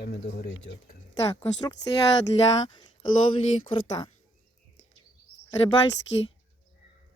Гачками догори. Так, конструкція для ловлі крота. Рибальські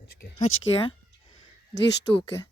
Гачки. гачки, дві штуки.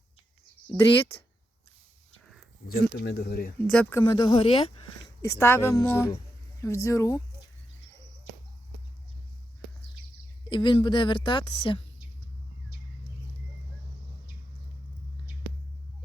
Дріт Дьобками догори. дзепками догорі і ставимо в дзюру. І він буде вертатися.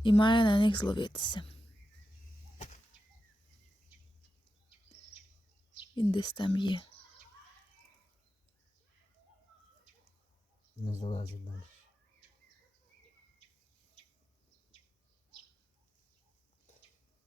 І має на них зловитися. Він десь там є. Не залазить далі.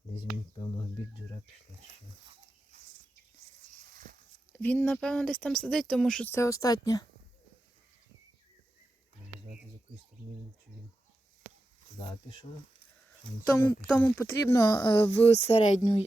Він, певно, в бік джура пішла. Що? Він, напевно, десь там сидить, тому що це остатня. Туди пішов. Тому, тому потрібно е, в середню,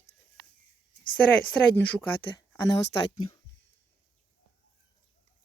сере, середню шукати, а не остатню.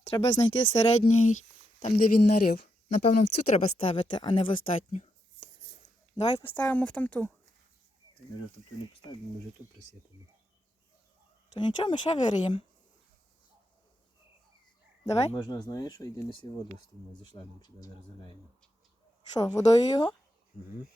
Треба знайти середній, там, де він нарив. Напевно, в цю треба ставити, а не в остатню. Давай поставимо в тамту. Ми вже тут не поставимо, ми вже тут присипемо. То нічого, ми ще виріємо. Давай. Можна, знаєш, що йди неси воду з тим зі шлангом, чи зараз заляємо. Що, водою його? Угу.